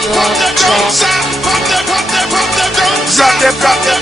Drop that, drop that,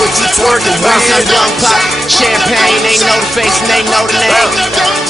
what you twerking with? Some young pop, champagne, they know the face and they know the name.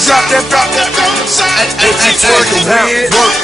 Drop that, drop that, what you twerking with? Work,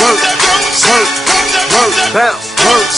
work, work, work, bounce, work,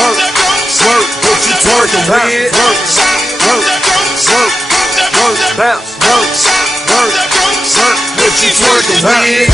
work, work, what you twerking with? Work, work, work, work, bounce, work, work, work, what you twerking with?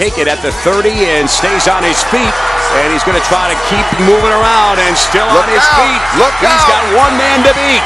Take it at the 30 and stays on his feet. And he's going to try to keep moving around and still Look on his out. feet. Look He's out. got one man to beat.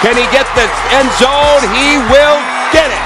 Can he get the end zone? He will get it.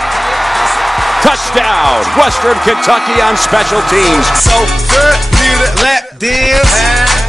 Touchdown, Western Kentucky on special teams. So good, need a lap dance.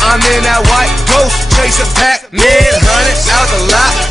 I'm in that white ghost, chasing Pac-Man. Hundred out the lot, I be bleeding,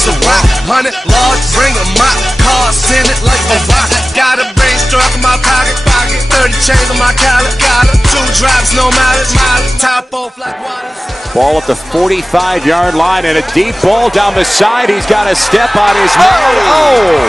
that's a rock. Hundred large, bring a mop, car, send it like a rock. Got a brain struck in my pocket, pocket. 30 chains on my collar, collar. Two drops, no mileage, mileage. Top off like water. Ball at the 45 yard line and a deep ball down the side. He's got a step on his man. Oh,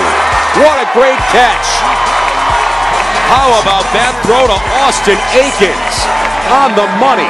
what a great catch. How about that throw to Austin Aikens on the money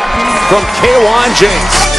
from Kawaun Jakes?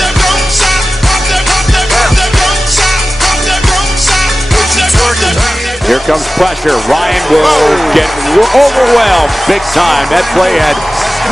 Comes pressure. Ryan will get overwhelmed big time. That play had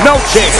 no chance.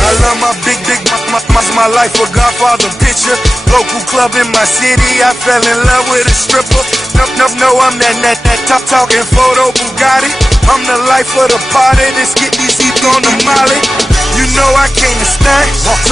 I love my big, big, my, my, my life a Godfather picture. Local club in my city, I fell in love with a stripper. No, no, no, I'm that, that, that top talking photo Bugatti. I'm the life of the party, let's get these heat on the molly.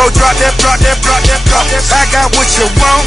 So drop that, drop that, drop that, drop that. I got what you want.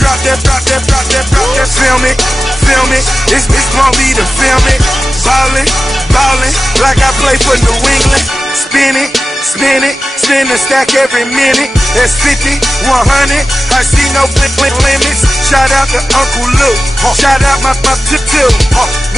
Drop that, drop that, drop that, drop that. Film it, film it. It's, it's gonna be the film it. Ballin', ballin', like I play for New England. Spin it, spin it, spin the stack every minute. That's 50, 100. I see no flip, flip limits. Shout out to Uncle Luke. Shout out my pop to two.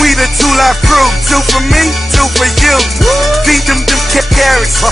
We the two life crew. Two for me, two for you. Beat them, them ca- carrots.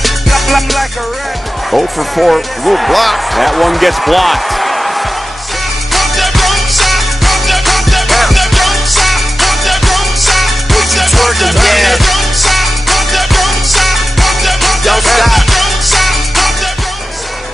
Block like a rat. 0 for 4, little block. That one gets blocked. Don't stop.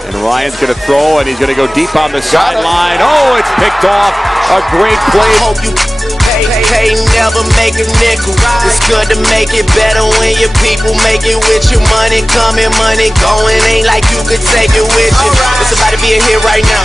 And Ryan's going to throw, and he's going to go deep on the sideline. Oh, it's picked off. A great play. Pay, pay, never make a nickel. It's good to make it better when your people make it with you. Money coming, money going. Ain't like you could take it with you. It's about to be a hit right now.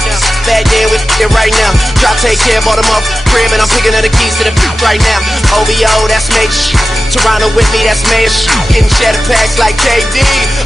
Bad day with it right now. Drop, take care, bought them up crib, and I'm picking up the keys to the right now. OVO, that's major. Toronto with me, that's shit. Getting cheddar packs like KD.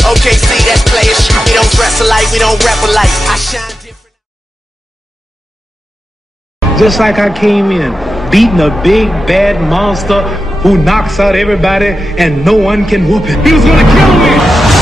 OKC, that's player. We don't dress alike, we don't rap alike. I shine. Just like I came in, beating a big bad monster who knocks out everybody and no one can whoop him. He was gonna kill me.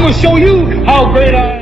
I'm gonna show you how great I am.